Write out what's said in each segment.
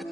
По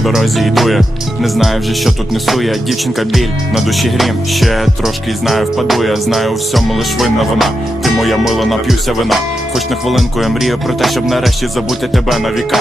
дорозі йду я, не знаю вже, що тут несу я. Дівчинка біль, на душі грім, ще трошки знаю, впаду я. Знаю у всьому лиш винна вона, моя мила, нап'юся вина. Хоч на хвилинку я мрію про те, щоб нарешті забути тебе на віка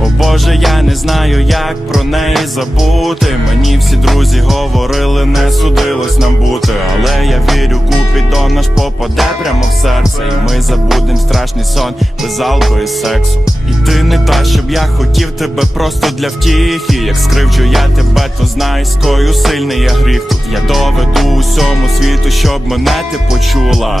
О Боже, я не знаю, як про неї забути. Мені всі друзі говорили, не судилось нам бути. Але я вірю, Купідон наш попаде прямо в серце. І ми забудем страшний сон без алко і сексу. І ти не та, щоб я хотів тебе просто для втіхи. Як скривчу я тебе, то знай, скою сильний я гріх тут. Я доведу усьому світу, щоб мене ти почула.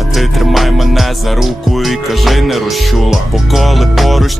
А ти тримай мене за руку і кажи, не розчула. Коли поруч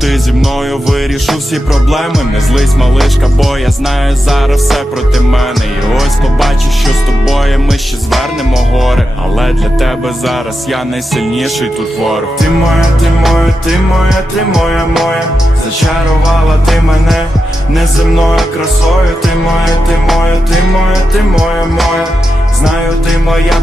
ти зі мною вирішу всі проблеми, не злись, малишка, бо я знаю зараз все проти мене. І ось побачиш, що з тобою ми ще звернемо гори. Але для тебе зараз я найсильніший тут ворог. Ти моя, ти моя, ти моя, ти моя, моя. Зачарувала ти мене неземною красою. Ти моя, ти моя, ти моя, ти моя, моя. Знаю, ти моя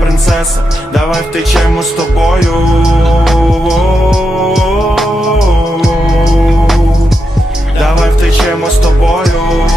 принцеса, давай втечемо з тобою. З тобою.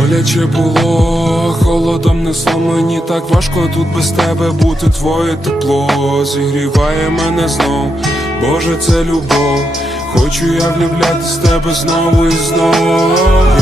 Боляче було, холодом несло мені так важко тут без тебе бути. Твоє тепло зігріває мене знов. Боже, це любов. Хочу я влюблятись в тебе знову і знову.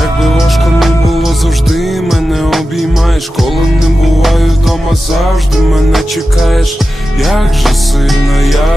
Якби важко не було завжди, мене обіймаєш. Коли не буваю вдома, завжди мене чекаєш. Як же сильно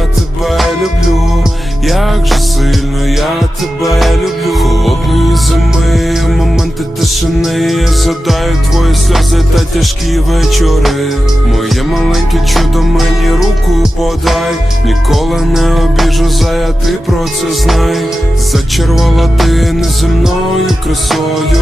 я тебе люблю, як же сильно я тебе люблю. Холодної зими, моменти тишини, згадаю твої сльози та тяжкі вечори. Моє маленьке чудо, мені руку подай. Ніколи не обіжу, зая, ти про це знай. Зачарувала ти неземною красою,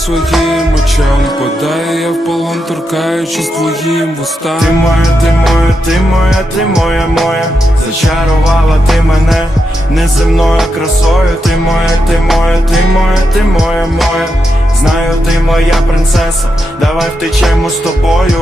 своїм очам. Подай я в полон, торкаючись твоїм вустам. Ти моя, ти моя, ти моя, ти моя, моя. Зачарувала ти мене неземною красою. Ти моя, ти моя, ти моя, ти моя, моя. Знаю, ти моя принцеса, давай втечемо з тобою.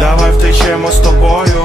Давай втечемо з тобою.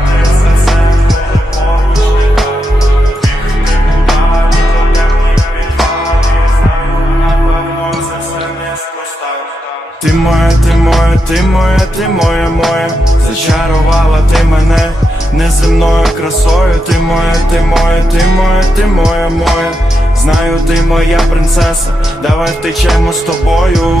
Ти моя, ти моя, ти моя, ти моя, моя. Зачарувала ти мене неземною красою. Ти моя, ти моя, ти моя, ти моя, моя. Знаю, ти моя принцеса, давай втечемо з тобою.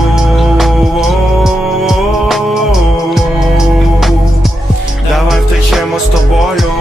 Давай втечемо з тобою.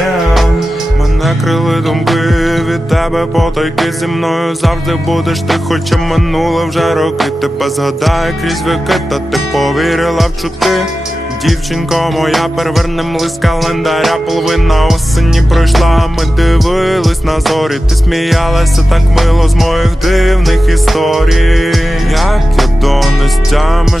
Мене крили думки від тебе потайки зі мною завжди будеш ти, хоча минуло вже роки. Тебе згадає крізь віки, та ти повірила в чути. Дівчинко моя, перевернем лист календаря, половина осені пройшла, ми дивились на зорі. Ти сміялася так мило з моїх дивних історій. Як я до нестями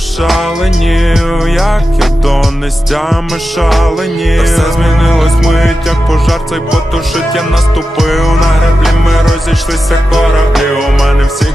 шаленів, як я до нестями шаленів. Та все змінилось мить, як пожар цей потушить, я наступив на греблі, ми розійшлися кораблі.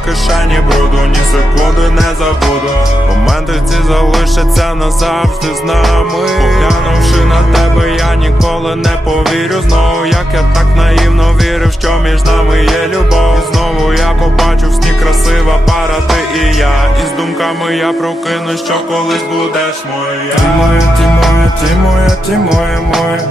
Кишені бруду, ні секунди не забуду. Моменти ці залишаться назавжди з нами. Поглянувши на тебе, я ніколи не повірю знову, як я так наївно вірив, що між нами є любов. І знову я побачу в сні красива пара, ти і я. І з думками я прокину, що колись будеш моя. Ти моя, ти моя, ти моя, ти моя, моя.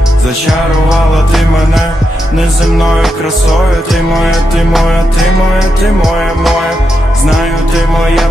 Зачарувала ти мене неземною красою. Ти моя, ти моя, ти моя, ти моя, моя.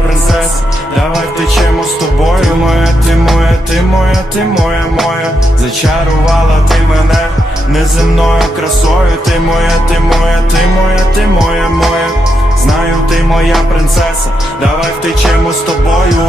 Принцеса, давай втечемо з тобою. Моя, ти моя, ти моя, ти моя, моя. Зачарувала ти мене неземною красою. Ти моя, ти моя, ти моя, ти моя, моя. Знаю, ти моя принцеса, давай втечемо з тобою.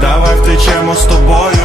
Давай втечемо з тобою.